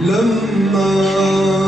لما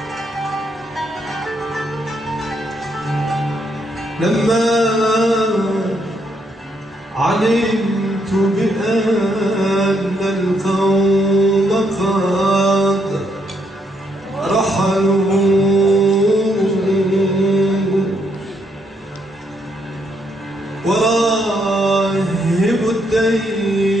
وراهب الدين.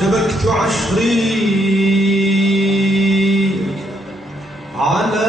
شبكت عشري على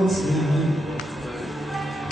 رأسي.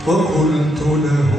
وقلت له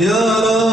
يا راهب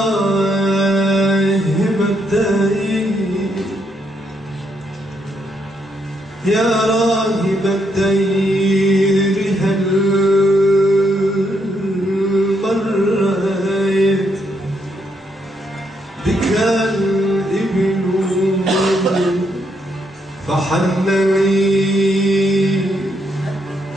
الدين يا راهب الدير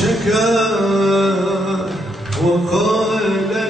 وشكا وقال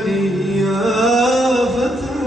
لي يا فتى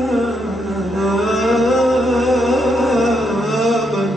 من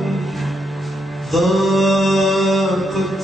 ضاقت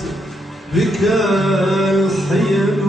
بك الحيل.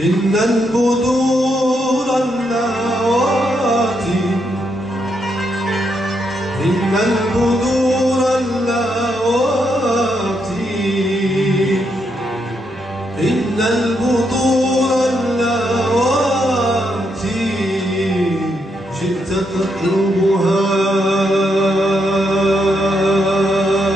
إن البذور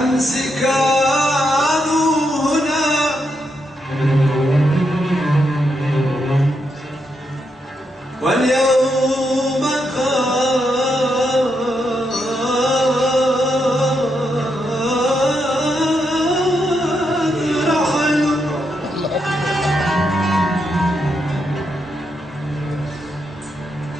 بالأمس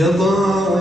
يضاعنين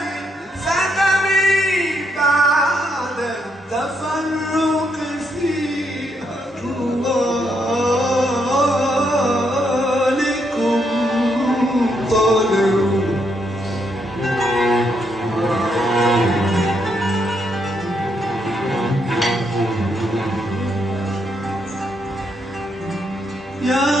Yeah.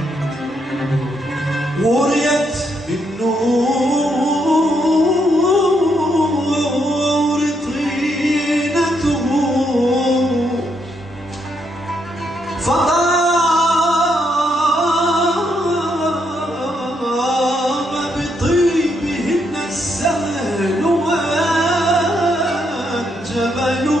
أمل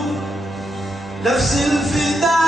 نفس الفداء.